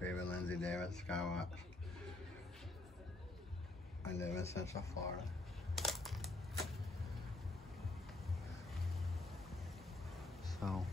David Lindsay Davis, Skywatch. I live in Central Florida. So.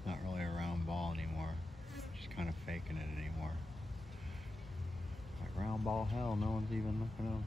It's not really a round ball anymore. Just kind of faking it anymore. Like round ball hell, no one's even looking up.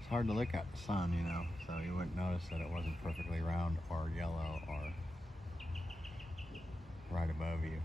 It's hard to look at the sun, you know, so you wouldn't notice that it wasn't perfectly round or yellow or right above you.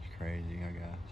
It's crazy, I guess.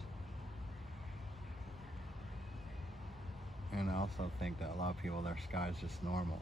And I also think that a lot of people, their sky is just normal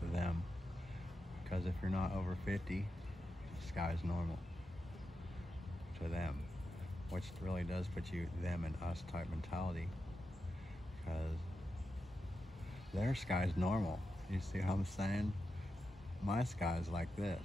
to them. Because if you're not over 50, the sky is normal to them. Which really does put you them and us type mentality. Because their sky is normal. You see how I'm saying? My sky is like this.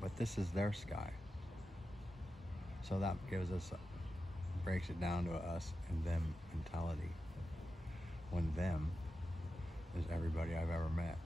But this is their sky. So that gives us breaks it down to us and them mentality. When them is everybody I've ever met,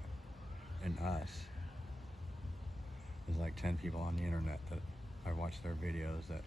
and us is like 10 people on the internet that I watch their videos that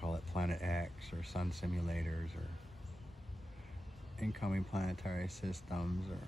call it Planet X or Sun Simulators or Incoming Planetary Systems or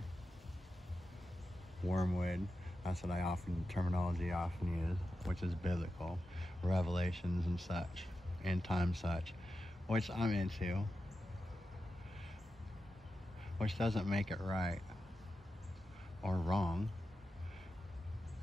Wormwood. That's what I often, terminology often use, which is biblical, revelations and such end time such, which I'm into, which doesn't make it right or wrong.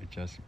It just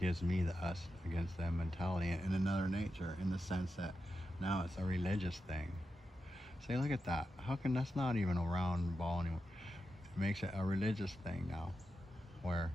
gives me the us against them mentality in another nature, in the sense that now it's a religious thing. See, look at that. How can that's not even a round ball anymore? It makes it a religious thing now, where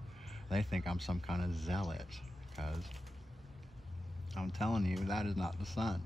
they think I'm some kind of zealot because I'm telling you, that is not the sun.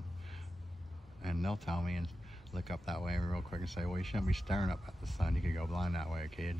And they'll tell me and look up that way real quick and say, well, you shouldn't be staring up at the sun. You could go blind that way, kid.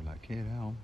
I'm like, kid, hell.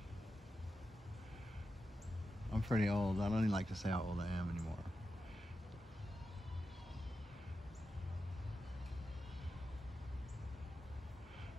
I'm pretty old. I don't even like to say how old I am anymore.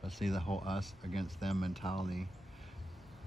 But see, the whole us against them mentality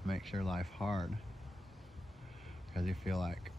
makes your life hard. Because you feel like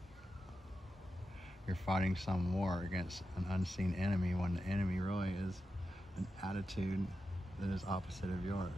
you're fighting some war against an unseen enemy when the enemy really is an attitude that is opposite of yours.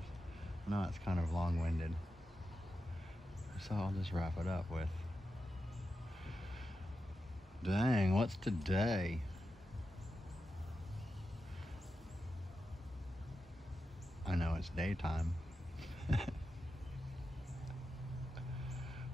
No, it's kind of long-winded. So I'll just wrap it up with, dang, what's today? I know it's daytime.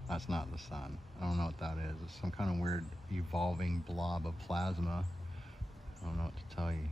That's not the sun. I don't know what that is. It's some kind of weird evolving blob of plasma. I don't know what to tell you.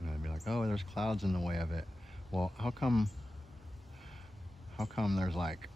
And I'd be like, oh, there's clouds in the way of it. Well, how come, how come there's like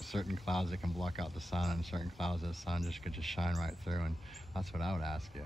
certain clouds that can block out the sun and certain clouds that the sun just could just shine right through? And that's what I would ask you.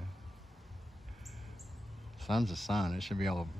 Sun's the sun. It should be able to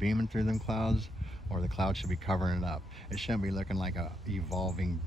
beaming through them clouds or the clouds should be covering it up. It shouldn't be looking like a evolving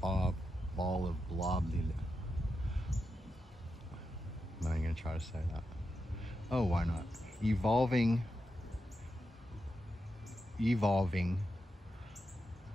ball, ball of blob. I'm not gonna try to say that. Oh, why not? Evolving, evolving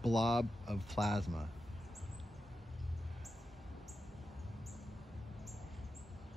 blob of plasma.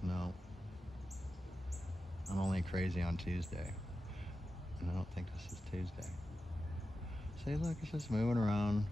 No. I'm only crazy on Tuesday. And I don't think this is Tuesday. See, look, it's just moving around.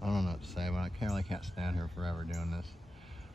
I don't know what to say, but I can't, really can't stand here forever doing this.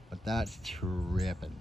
But that's tripping.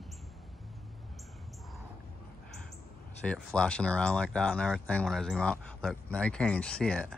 See it flashing around like that and everything when I zoom out. Look, now you can't even see it.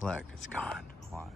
Look, it's gone. Watch.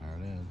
There it is.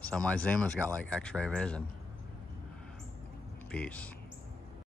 So my Zoom has got like x-ray vision. Peace.